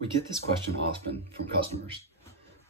We get this question often from customers.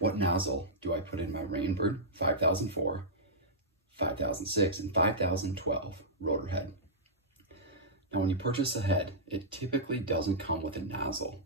What nozzle do I put in my Rainbird 5004, 5006, and 5012 rotor head? Now when you purchase a head, it typically doesn't come with a nozzle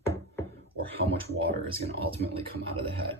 or how much water is going to ultimately come out of the head.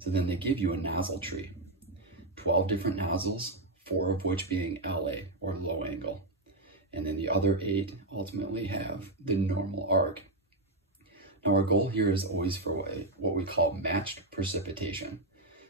So then they give you a nozzle tree. 12 different nozzles, four of which being LA or low angle. And then the other eight ultimately have the normal arc. Now our goal here is always for what we call matched precipitation,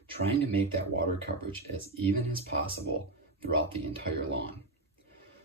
trying to make that water coverage as even as possible throughout the entire lawn.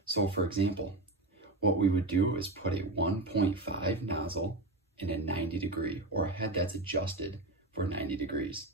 So for example, what we would do is put a 1.5 nozzle in a 90 degree or a head that's adjusted for 90 degrees.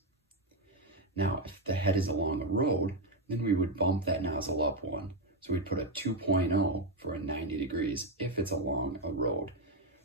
Now, if the head is along a road, then we would bump that nozzle up one. So we'd put a 2.0 for a 90 degrees if it's along a road,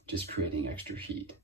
just creating extra heat.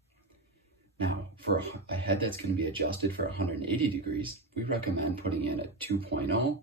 Now, for a, head that's going to be adjusted for 180 degrees, we recommend putting in a 2.0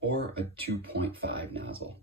or a 2.5 nozzle.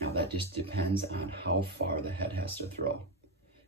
Now that just depends on how far the head has to throw.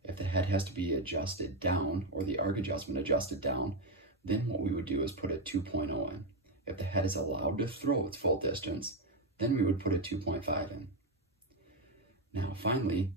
If the head has to be adjusted down or the arc adjustment adjusted down, then what we would do is put a 2.0 in. If the head is allowed to throw its full distance, then we would put a 2.5 in. Now finally,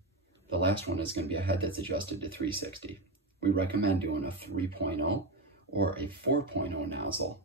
the last one is going to be a head that's adjusted to 360. We recommend doing a 3.0 or a 4.0 nozzle,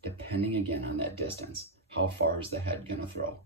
depending again on that distance. How far is the head going to throw?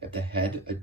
If the head uh,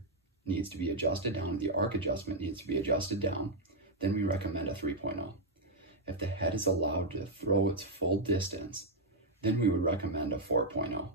needs to be adjusted down, the arc adjustment needs to be adjusted down, then we recommend a 3.0. If the head is allowed to throw its full distance, then we would recommend a 4.0.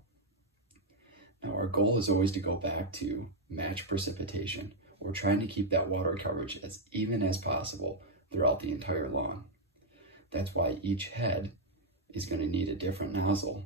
Now our goal is always to go back to match precipitation. We're trying to keep that water coverage as even as possible throughout the entire lawn. That's why each head is going to need a different nozzle.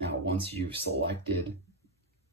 Now once you've selected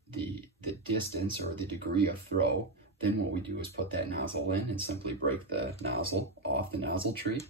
the, the distance or the degree of throw, then what we do is put that nozzle in and simply break the nozzle off the nozzle tree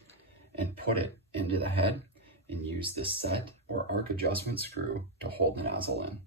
and put it into the head and use the set or arc adjustment screw to hold the nozzle in.